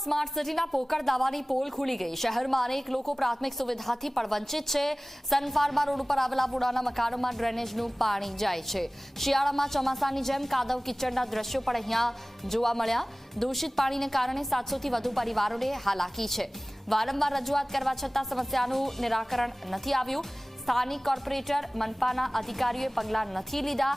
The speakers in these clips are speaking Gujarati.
સ્માર્ટ સિટીના પોકળ દાવાની પોલ ખુલી ગઈ. શહેરમાં અનેક લોકો પ્રાથમિક સુવિધાથી પણ વંચિત છે. સનફાર્મા રોડ ઉપર આવેલા પુરાના મકાનોમાં ડ્રેનેજનું પાણી જાય છે. શિયાળામાં ચોમાસાની જેમ કાદવ કિચડના દ્રશ્યો પણ અહીંયા જોવા મળ્યા. દૂષિત પાણીને કારણે સાતસોથી વધુ પરિવારોને હાલાકી છે. વારંવાર રજૂઆત કરવા છતાં સમસ્યાનું નિરાકરણ નથી આવ્યું. સ્થાનિક કોર્પોરેટર મનપાના અધિકારીઓએ પગલાં નથી લીધા.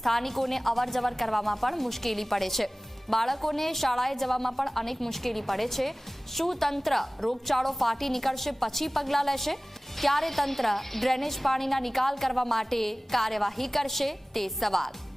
સ્થાનિકોને અવરજવર કરવામાં પણ મુશ્કેલી પડે છે. બાળકોને શાળાએ જવામાં પણ અનેક મુશ્કેલી પડે છે. શું તંત્ર રોગચાળો ફાટી નીકળશે પછી પગલાં લેશે? ક્યારે તંત્ર ડ્રેનેજ પાણીના નિકાલ કરવા માટે કાર્યવાહી કરશે? તે સવાલ.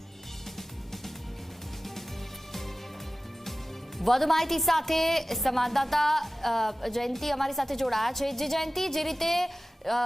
વધુ માહિતી સાથે સંવાદદાતા જયંતિ અમારી સાથે જોડાયા છે. જે જયંતિ, જે રીતે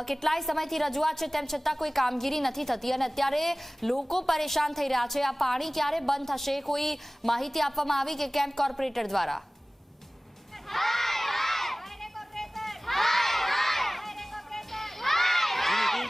કેટલાય સમયથી રજૂઆત છે તેમ છતાં કોઈ કામગીરી નથી થતી અને અત્યારે લોકો પરેશાન થઈ રહ્યા છે. આ પાણી ક્યારે બંધ થશે? કોઈ માહિતી આપવામાં આવી કે કેમ્પ કોર્પોરેટર દ્વારા?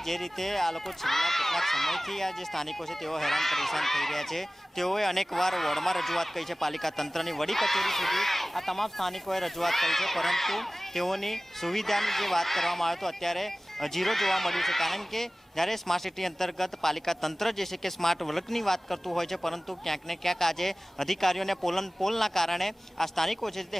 જી રીતે આ લોકો છેલ્લા કેટલાક સમયથી આ જે સ્થાનિકો છે, તેઓ હેરાન પરેશાન થઈ રહ્યા છે. તેઓએ અનેકવાર વોર્ડમાં રજૂઆત કરી છે, પાલિકા તંત્રની વડી કચેરી સુધી. આ તમામ સ્થાનિકોએ રજૂઆત કરી છે, પરંતુ તેઓની સુવિધાની જે વાત કરવામાં આવે તો અત્યારે ઝીરો જોવા મળ્યું છે. કારણ કે જ્યારે સ્માર્ટ સિટી અંતર્ગત પાલિકા તંત્ર જે છે કે સ્માર્ટ વર્કની વાત કરતું હોય છે, પરંતુ ક્યાંક ને ક્યાંક આજે અધિકારીઓને પોલન, પોલના કારણે આ સ્થાનિકો છે તે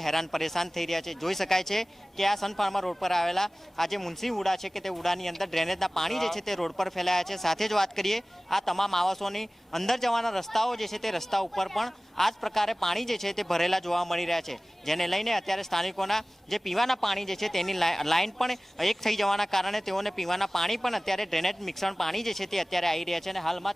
હેરાન, પરેશાન થઈ રહ્યા છે. જોઈ શકાય છે કે આ સનફાર્મા રોડ પર આવેલા આ જે મુનસી ઉડા છે કે તે ઉડાની અંદર ડ્રેનેજના પાણી જે છે તે રોડ પર ફેલાયા છે. સાથે જ વાત કરીએ, આ તમામ આવાસોની અંદર જવાના રસ્તાઓ જે છે તે રસ્તા ઉપર પણ આ જ પ્રકારે પાણી જે છે તે ભરેલા જોવા મળી રહ્યા છે. જેને લઈને અત્યારે સ્થાનિકોના જે પીવાના પાણી જે છે તેની લાઇન પણ એક થઈ જવાના કારણે તેઓને પીવાના પાણી પણ અત્યારે ડ્રેનેજ મિશ્રણ પાણી જે છે તે અત્યારે આવી રહ્યા છે અને હાલમાં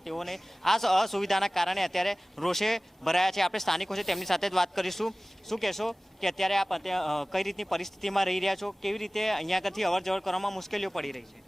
તેઓને આ સ- અસુવિધાના કારણે અત્યારે રોષે ભરાયા છે આપણે સ્થાનિકો છે તેમની સાથે જ વાત કરીશું શું કહેશો કે અત્યારે આપ અત્યારે, અ, કઈ રીતની પરિસ્થિતિમાં રહી રહ્યા છો કેવી રીતે અહીંયા આગળથી અવર જવર કરવામાં મુશ્કેલીઓ પડી રહી છે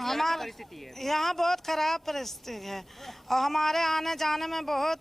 हमारे परिस्थिति है यहाँ बहुत खराब परिस्थिति है और हमारे आने जाने में बहुत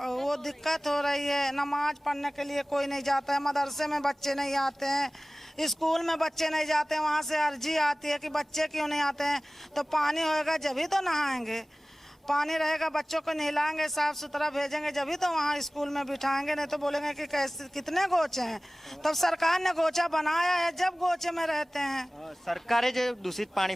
वो दिक्कत हो रही है। नमाज़ पढ़ने के लिए कोई नहीं जाता है। मदरसे में बच्चे नहीं आते हैं। स्कूल में बच्चे नहीं जाते हैं। वहाँ से अर्जी आती है कि बच्चे क्यों नहीं आते हैं? तो पानी होएगा, जब ही तो नहाएँगे। पानी रहेगा बच्चों को नहलाएंगे साफ सुथरा भेजेंगे जब ही तो वहाँ स्कूल में बिठाएंगे नहीं तो बोलेंगे कि कैसे कितने गोचे हैं तब सरकार ने गोचा बनाया है जब गोचे में रहते हैं અ, સરકારે જે દૂષિત પાણી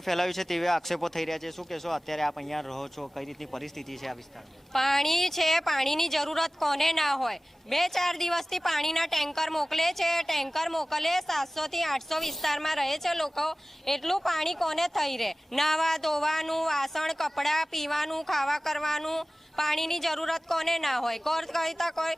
ફેલાવ્યું છે તેવા આક્ષેપો થઈ રહ્યા છે શું કહેશો અત્યારે આપ અહીંયા રહો છો કઈ રીતની પરિસ્થિતિ છે આ વિસ્તારમાં પાણી છે પાણીની જરૂરત કોને ના હોય બે ચાર દિવસથી પાણીના ટેન્કર મોકલે છે ટેન્કર મોકલે સાતસો થી આઠસો વિસ્તારમાં રહે છે લોકો એટલું પાણી કોને થઈ રહે નાવા ધોવાનું વાસણ કપડાં પીવાનું ખાવા કરવાનું, પાણીની જરૂરત કોને ના હોય. કોર કહેતા કોઈ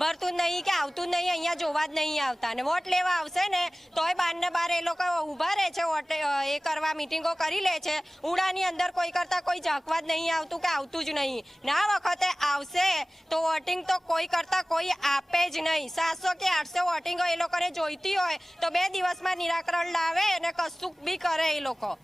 ભરતું જ નહીં કે આવતું જ નહીં, અહીંયા જોવા જ નહીં આવતા. ને વોટ લેવા આવશે ને, તોય બારને બાર એ લોકો ઊભા રહે છે, વોટ એ કરવા મિટિંગો કરી લે છે. ઉડાની અંદર કોઈ કરતા કોઈ ઝાંકવા જ નહીં આવતું કે આવતું જ નહીં. ના વખતે આવશે તો વોટિંગ તો કોઈ કરતા કોઈ આપે જ નહીં. સાતસો કે આઠસો વોટિંગો એ લોકોને જોઈતી હોય, તો બે દિવસમાં નિરાકરણ લાવે અને કશું બી કરે એ લોકો.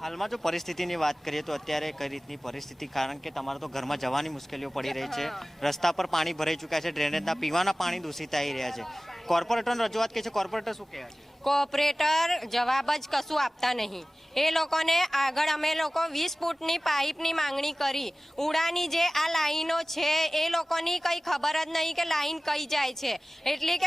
હાલમાં જો પરિસ્થિતિની વાત કરીએ તો અત્યારે કઈ રીતની પરિસ્થિતિ? કારણ કે તમારે તો ઘરમાં જવાની મુશ્કેલીઓ પડી રહી છે. રસ્તા પર પાણી ભરાઈ ચૂક્યા છે, ડ્રેનેજના પીવાના પાણી દૂષિત આવી રહ્યા છે. કોર્પોરેટરની રજૂઆત કહે છે? કોર્પોરેટર શું કહેવાય કોઓપરેટર જવાબ જ કશું આપતા નહીં. એ લોકોને આગળ અમે લોકો વીસ ફૂટની પાઇપની માંગણી કરી. ઉડાની જે આ લાઈનો છે, એ લોકોની કંઈ ખબર જ નહીં કે લાઈન કઈ જાય છે. એટલી કે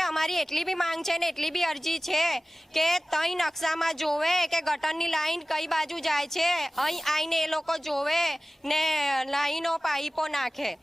અમારી એટલી બી માંગ છે ને એટલી બી અરજી છે કે તઈ નકશામાં જોવે કે ગટરની લાઈન કઈ બાજુ જાય છે. અહીં આવીને એ લોકો જોવે ને લાઈનો પાઇપો નાખે.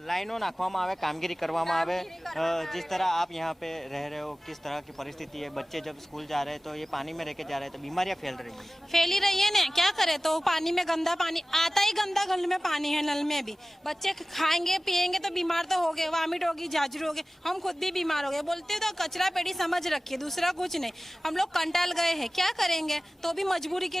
लाइनों नाखवामा आवे कामगिरी કરવામાં આવે अ, जिस तरह आप यहाँ पे रह रहे हो किस तरह की परिस्थिति है बच्चे जब स्कूल जा रहे हैं तो ये पानी में रह के जा रहे हैं तो बीमारियां फैल रही हैं फैली रही है ना क्या करे तो पानी में गंदा पानी आता ही गंदा गल में पानी है नल में भी बच्चे खाएंगे पिएंगे तो बीमार तो हो गए वामिट होगी झाजर हो गए हम खुद भी बीमार हो गए बोलते तो कचरा पेड़ी समझ रखिए दूसरा कुछ नहीं हम लोग कंटाल गए हैं क्या करेंगे तो भी मजबूरी के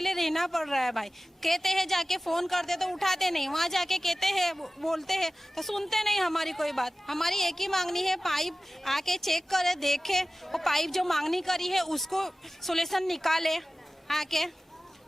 लिए रहना पड़ रहा है भाई कहते हैं जाके फोन करते तो उठाते नहीं वहाँ जाके कहते हैं बो- बोलते हैं तो सुनते नहीं हमारी कोई बात। हमारी एक ही मांगनी है, पाइप आके चेक करे, देखे वो पाइप जो मांगनी करी है, उसको सोल्यूशन निकाले आके।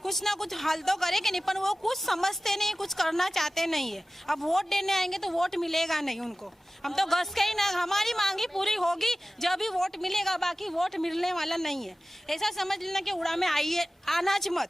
कुछ ना कुछ हल तो करे कि नहीं, पर वो कुछ समझते नहीं, कुछ करना चाहते नहीं है। अब वोट देने आएँगे तो वोट मिलेगा नहीं उनको। हम तो घस के ही ना, हमारी मांगी पूरी होगी, जब ही वोट मिलेगा, बाकी वोट मिलने वाला नहीं है। ऐसा समझ लेना कि उड़ा में आइए आना ज मत।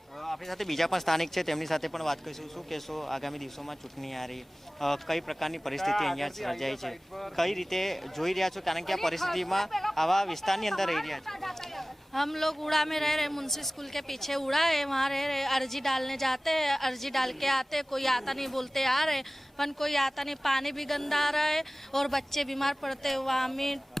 આપણી સાથે બીજા પણ સ્થાનિક છે તેમની સાથે પણ વાત કરીશું શું કહેશો આગામી દિવસોમાં ચૂંટણી આ રહી અ, કઈ પ્રકારની પરિસ્થિતિ અહીંયા સર્જાઈ છે કઈ રીતે જોઈ રહ્યા છો કારણ કે આ પરિસ્થિતિમાં આવા વિસ્તારની અંદર રહી રહ્યા છે हम लोग उड़ा में रह रहे मुंशी स्कूल के पीछे उड़ा है वहाँ रह रहे अर्जी डालने जाते हैं अर्जी डाल के आते कोई आता नहीं बोलते आ रहे पर कोई आता नहीं पानी भी गंदा आ रहा है और बच्चे बीमार पड़ते हैं वामिट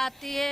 आती है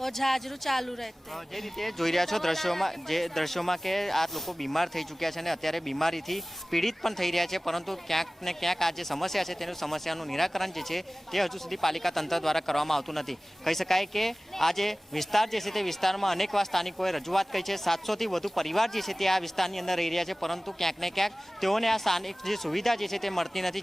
और झाझरू चालू रहते हैं અ, જે રીતે જોઈ રહ્યા છો દ્રશ્યોમાં જે દ્રશ્યોમાં કે આ લોકો બીમાર થઈ ચૂક્યા છે અને અત્યારે બીમારીથી પીડિત પણ થઈ રહ્યા છે પરંતુ ક્યાંક ને ક્યાંક આ જે સમસ્યા છે તેનું સમસ્યાનું નિરાકરણ જે છે તે હજુ સુધી પાલિકા તંત્ર દ્વારા કરવામાં આવતું નથી કહી શકાય કે આ જે વિસ્તાર જે છે તે વિસ્તારમાં અનેકવાર સ્થાનિકોએ રજૂઆત કરી છે સાતસોથી વધુ પરિવાર જે છે તે આ વિસ્તારની અંદર રહી રહ્યા છે પરંતુ ક્યાંક ને ક્યાંક તેઓને આ સ્થાનિક જે સુવિધા જે છે તે મળતી નથી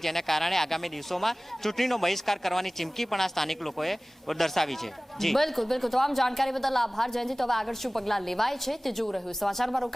જેના કારણે આગામી દિવસોમાં ચૂંટણીનો બહિષ્કાર કરવાની ચીમકી પણ આ સ્થાનિક લોકોએ દર્શાવી છે જી બિલકુલ બિલકુલ તમામ જાણકારી બદલ આભાર. જયંતિ, તો હવે આગળ શું પગલાં લેવાય છે તે જોવું રહ્યું. સમાચારમાં